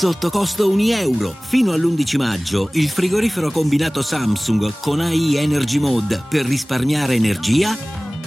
sotto costo 1 euro. Fino all'11 maggio il frigorifero combinato Samsung con AI Energy Mode per risparmiare energia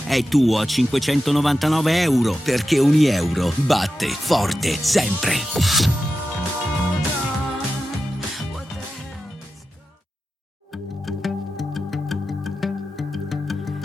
è tuo a 599 euro perché ogni euro batte forte sempre.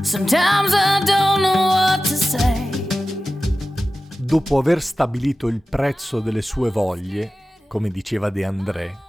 Sometimes I don't know what to say. Dopo aver stabilito il prezzo delle sue voglie, come diceva De André,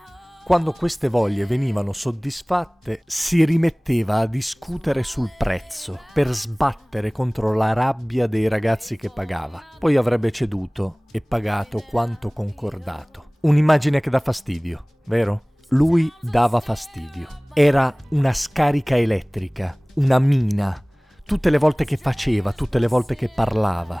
quando queste voglie venivano soddisfatte, si rimetteva a discutere sul prezzo per sbattere contro la rabbia dei ragazzi che pagava. Poi avrebbe ceduto e pagato quanto concordato. Un'immagine che dà fastidio, vero? Lui dava fastidio. Era una scarica elettrica, una mina. Tutte le volte che faceva, tutte le volte che parlava,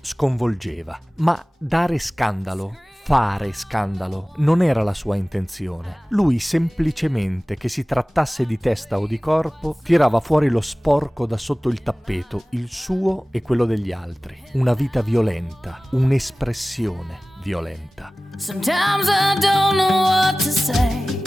sconvolgeva. Ma dare scandalo, fare scandalo, non era la sua intenzione. Lui semplicemente, che si trattasse di testa o di corpo, tirava fuori lo sporco da sotto il tappeto, il suo e quello degli altri. Una vita violenta, un'espressione violenta. Sometimes I don't know what to say.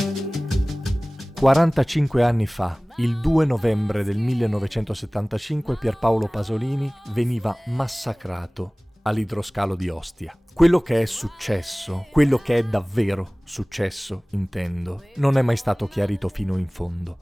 45 anni fa, il 2 novembre del 1975, Pierpaolo Pasolini veniva massacrato all'idroscalo di Ostia. Quello che è successo, quello che è davvero successo, intendo, non è mai stato chiarito fino in fondo.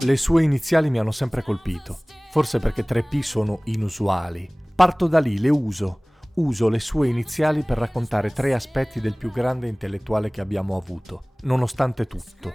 Le sue iniziali mi hanno sempre colpito, forse perché 3P sono inusuali. Parto da lì, le uso uso le sue iniziali per raccontare tre aspetti del più grande intellettuale che abbiamo avuto, nonostante tutto,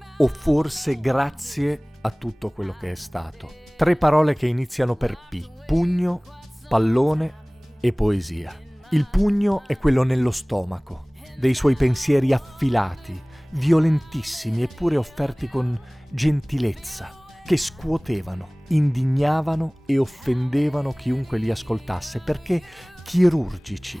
o forse grazie a tutto quello che è stato. Tre parole che iniziano per P, pugno, pallone e poesia. Il pugno è quello nello stomaco, dei suoi pensieri affilati, violentissimi eppure offerti con gentilezza, che scuotevano, indignavano e offendevano chiunque li ascoltasse perché chirurgici,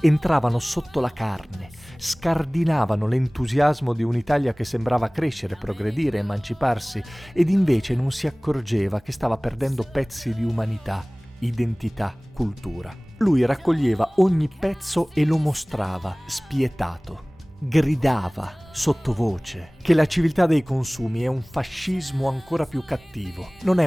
entravano sotto la carne, scardinavano l'entusiasmo di un'Italia che sembrava crescere, progredire, emanciparsi, ed invece non si accorgeva che stava perdendo pezzi di umanità, identità, cultura. Lui raccoglieva ogni pezzo e lo mostrava, spietato. Gridava sottovoce che la civiltà dei consumi è un fascismo ancora più cattivo. Non è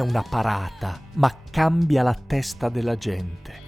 una parata, ma cambia la testa della gente.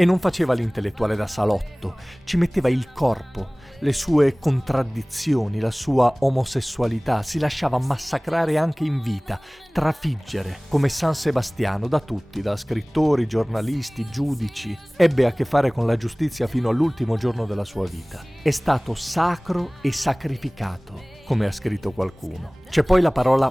E non faceva l'intellettuale da salotto, ci metteva il corpo, le sue contraddizioni, la sua omosessualità, si lasciava massacrare anche in vita, trafiggere, come San Sebastiano, da tutti, da scrittori, giornalisti, giudici. Ebbe a che fare con la giustizia fino all'ultimo giorno della sua vita. È stato sacro e sacrificato come ha scritto qualcuno. C'è poi la parola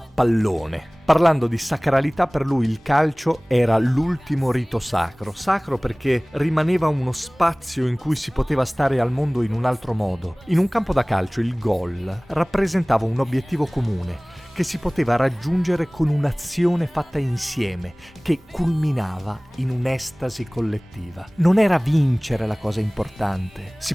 pallone. Parlando di sacralità, per lui il calcio era l'ultimo rito sacro. Sacro perché rimaneva uno spazio in cui si poteva stare al mondo in un altro modo. In un campo da calcio il gol rappresentava un obiettivo comune che si poteva raggiungere con un'azione fatta insieme, che culminava in un'estasi collettiva. Non era vincere la cosa importante, si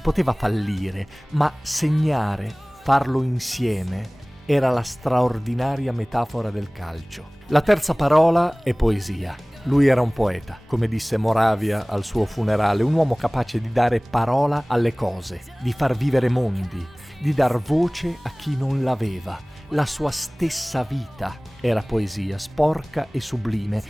poteva fallire, ma segnare farlo insieme era la straordinaria metafora del calcio. La terza parola è poesia. Lui era un poeta, come disse Moravia al suo funerale, un uomo capace di dare parola alle cose, di far vivere mondi, di dar voce a chi non l'aveva. La sua stessa vita era poesia, sporca e sublime,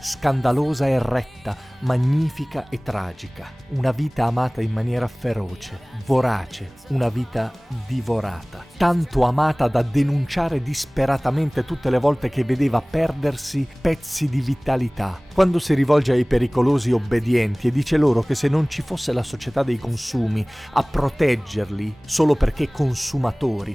scandalosa e retta, magnifica e tragica. Una vita amata in maniera feroce, vorace, una vita divorata. Tanto amata da denunciare disperatamente tutte le volte che vedeva perdersi pezzi di vitalità. Quando si rivolge ai pericolosi obbedienti e dice loro che se non ci fosse la società dei consumi a proteggerli solo perché consumatori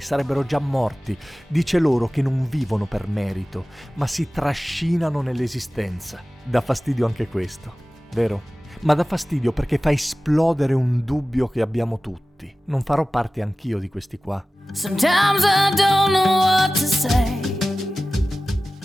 sarebbero già morti, dice loro che non vivono per merito, ma si trascinano nell'esistenza. Dà fastidio anche questo, vero? Ma dà fastidio perché fa esplodere un dubbio che abbiamo tutti. Non farò parte anch'io di questi qua.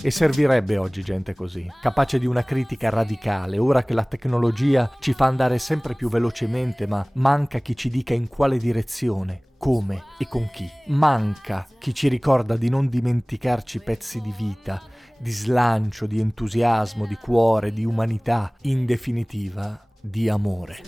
E servirebbe oggi gente così, capace di una critica radicale, ora che la tecnologia ci fa andare sempre più velocemente, ma manca chi ci dica in quale direzione, come e con chi. Manca chi ci ricorda di non dimenticarci pezzi di vita, di slancio, di entusiasmo, di cuore, di umanità. In definitiva, di amore.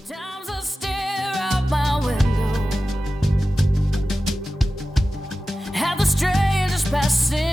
Sometimes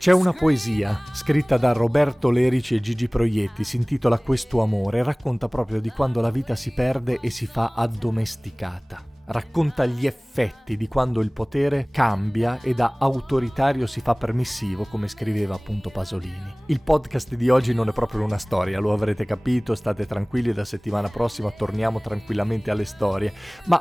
C'è una poesia scritta da Roberto Lerici e Gigi Proietti, si intitola Questo amore e racconta proprio di quando la vita si perde e si fa addomesticata. Racconta gli effetti di quando il potere cambia e da autoritario si fa permissivo, come scriveva appunto Pasolini. Il podcast di oggi non è proprio una storia, lo avrete capito, state tranquilli, da settimana prossima torniamo tranquillamente alle storie, ma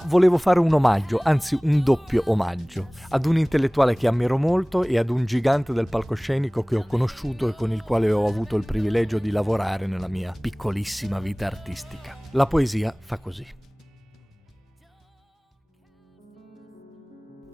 volevo fare un omaggio, anzi un doppio omaggio, ad un intellettuale che ammiro molto e ad un gigante del palcoscenico che ho conosciuto e con il quale ho avuto il privilegio di lavorare nella mia piccolissima vita artistica. La poesia fa così.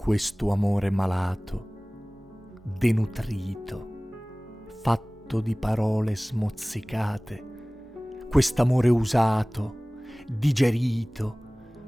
Questo amore malato, denutrito, fatto di parole smozzicate, quest'amore usato, digerito,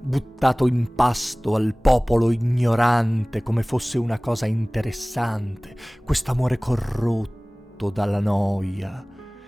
buttato in pasto al popolo ignorante come fosse una cosa interessante, quest'amore corrotto dalla noia,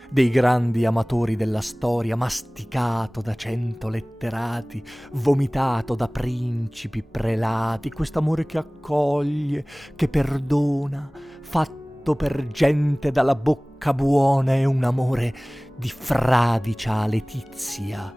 dei grandi amatori della storia, masticato da cento letterati, vomitato da principi, prelati, quest'amore che accoglie, che perdona, fatto per gente dalla bocca buona, è un amore di fradicia letizia,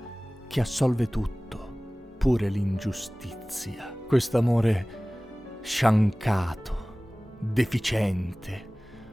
che assolve tutto, pure l'ingiustizia. Quest'amore sciancato, deficiente,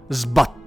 sbattuto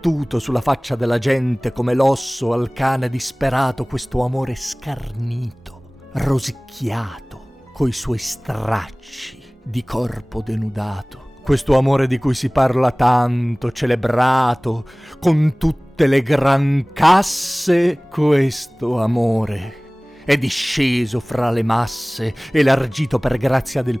sulla faccia della gente come l'osso al cane disperato, questo amore scarnito, rosicchiato, coi suoi stracci di corpo denudato. Questo amore di cui si parla tanto, celebrato, con tutte le gran casse, questo amore è disceso fra le masse, elargito per grazia del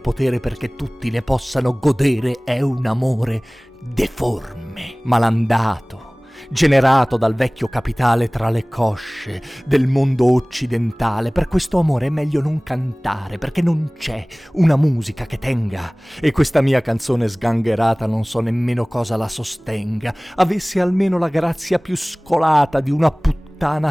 potere perché tutti ne possano godere, è un amore deforme, malandato, generato dal vecchio capitale tra le cosce del mondo occidentale. Per questo amore è meglio non cantare, perché non c'è una musica che tenga. E questa mia canzone sgangherata non so nemmeno cosa la sostenga. Avesse almeno la grazia più scolata di una puttana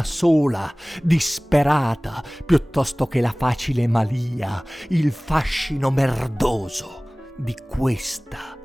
sola, disperata, piuttosto che la facile malia, il fascino merdoso di questa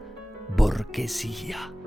borghesia.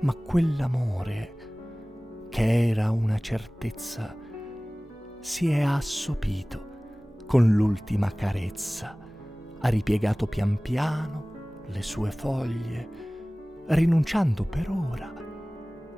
Ma quell'amore, che era una certezza, si è assopito con l'ultima carezza, ha ripiegato pian piano le sue foglie, rinunciando per ora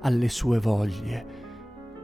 alle sue voglie,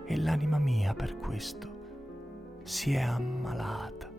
e l'anima mia per questo si è ammalata.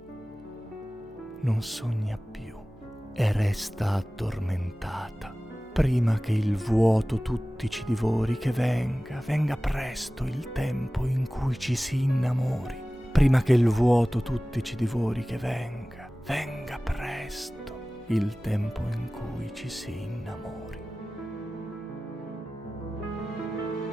Non sogna più e resta addormentata. Prima che il vuoto tutti ci divori, che venga, venga presto il tempo in cui ci si innamori. Prima che il vuoto tutti ci divori, che venga, venga presto il tempo in cui ci si innamori.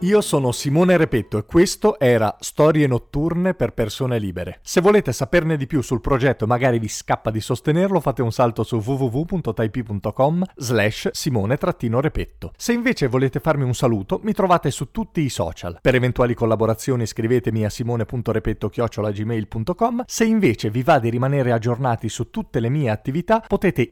Io sono Simone Repetto e questo era Storie notturne per persone libere. Se volete saperne di più sul progetto e magari vi scappa di sostenerlo, fate un salto su www.taipi.com slash simone-repetto. Se invece volete farmi un saluto, mi trovate su tutti i social. Per eventuali collaborazioni scrivetemi a simone.repetto-gmail.com. Se invece vi va di rimanere aggiornati su tutte le mie attività, potete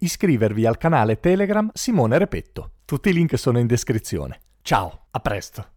iscrivervi al canale Telegram Simone Repetto. Tutti i link sono in descrizione. Ciao, a presto!